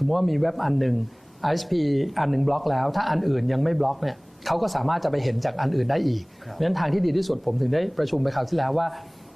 สมมติว่ามีเว็บอันหนึ่ง ISP อันหนึ่งบล็อกแล้ว ถ้าอันอื่นยังไม่บล็อกเนี่ยเขาก็สามารถจะไปเห็นจากอันอื่นได้อีกเพราะฉะนั้นทางที่ดีที่สุดผมถึงได้ประชุมไปคราวที่แล้วว่า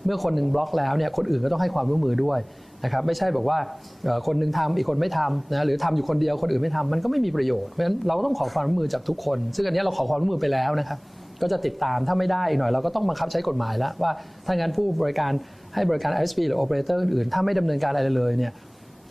เมื่อคนหนึ่งบล็อกแล้วเนี่ยคนอื่นก็ต้องให้ความร่วมมือด้วยนะครับไม่ใช่บอกว่าเอ่อคนหนึงทำอีกคนไม่ทำนะหรือทำอยู่คนเดียวคนอื่นไม่ทำมันก็ไม่มีประโยชน์เพราะฉะนั้นเราก็ต้องขอความร่วมมือจากทุกคน ซึ่งอันเนี้ยเราขอความร่วมมือไปแล้วนะครับก็จะติดตามถ้าไม่ได้อีกหน่อยเราก็ต้องบังคับใช้กฎหมายแล้วว่าถ้างั้นผู้บริการให้บริการ ISP หรือ operator อื่นๆถ้าไม่ดำเนินการอะไรเลยเนี่ย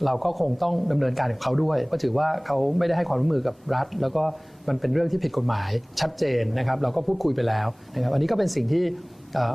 เราก็คงต้องดำเนินการกับเขาด้วย ก็ถือว่าเขาไม่ได้ให้ความร่วมมือกับรัฐ แล้วก็มันเป็นเรื่องที่ผิดกฎหมายชัดเจนนะครับ เราก็พูดคุยไปแล้วนะครับอันนี้ก็เป็นสิ่งที่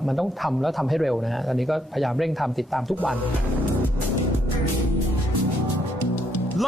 มันต้องทำแล้วทำให้เร็วนะฮะอันนี้ก็พยายามเร่งทำติดตามทุกวัน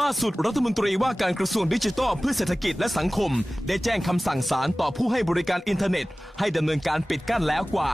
ล่าสุดรัฐมนตรีว่าการกระทรวงดิจิทัลเพื่อเศรษฐกิจและสังคม ได้แจ้งคำสั่งศาลต่อผู้ให้บริการอินเทอร์เน็ต ให้ดำเนินการปิดกั้นแล้วกว่า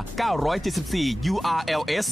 974 URLS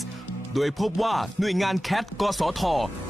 โดยพบว่าหน่วยงานแคทกสท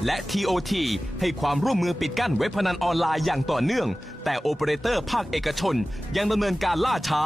และ TOT ให้ความร่วมมือปิดกั้นเว็บพนันออนไลน์อย่างต่อเนื่อง แต่โอเปอเรเตอร์ภาคเอกชนยังดำเนินการล่าช้า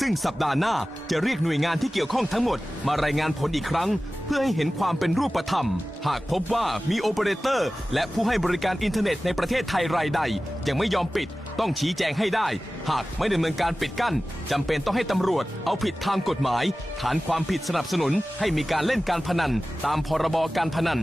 ซึ่งสัปดาห์หน้าจะเรียกหน่วยงานที่เกี่ยวข้องทั้งหมด มารายงานผลอีกครั้ง เพื่อให้เห็นความเป็นรูปธรรม หากพบว่ามีโอเปอเรเตอร์ และผู้ให้บริการอินเทอร์เน็ตในประเทศไทยรายใด ยังไม่ยอมปิดต้องชี้แจงให้ได้ หากไม่ดำเนินการปิดกั้นจำเป็นต้องให้ตำรวจเอาผิดทางกฎหมาย ฐานความผิดสนับสนุนให้มีการเล่นการพนัน ตามพรบการพนัน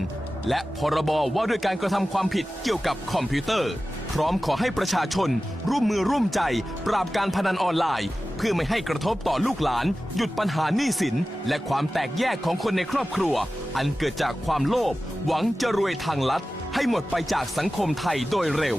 และพรบว่าด้วยการกระทำความผิดเกี่ยวกับคอมพิวเตอร์ พร้อมขอให้ประชาชน ร่วมมือร่วมใจ ปราบการพนันออนไลน์ พื่อไม่ให้กระทบต่อลูกหลาน หยุดปัญหาหนี้สิน และความแตกแยกของคนในครอบครัว อันเกิดจากความโลภหวังจะรวยทางลัด ให้หมดไปจากสังคมไทยโดยเร็ว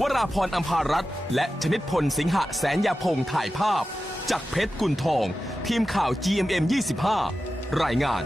วราพรอัมพารัตน์และชนิดพลสิงหะแสนยาพงถ่ายภาพ จากเพชรกุลทอง ทีมข่าว GMM 25 รายงาน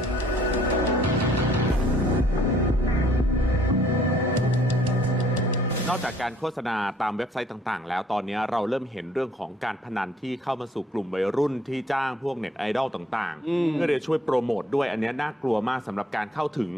นอกจากการโฆษณาตามเว็บไซต์ต่างๆ แล้วตอนนี้เราเริ่มเห็นเรื่องของการพนันที่เข้ามาสู่กลุ่มวัยรุ่นที่จ้างพวกเน็ตไอดอลต่างอืมๆเพื่อจะช่วยโปรโมทด้วยอันนี้น่ากลัวมากสำหรับการเข้าถึง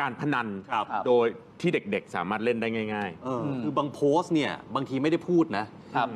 การพนันครับโดยที่เด็กๆ สามารถเล่นได้ง่ายเอออคือบางโพสต์เนี่ยบางทีไม่ได้พูดนะ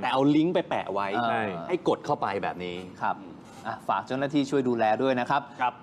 แต่เอาลิงก์ไปแปะไว้อ่าใช่ ให้กดเข้าไปแบบนี้ ครับอะฝากเจ้าหน้าที่ช่วยดูแลด้วยนะครับครับ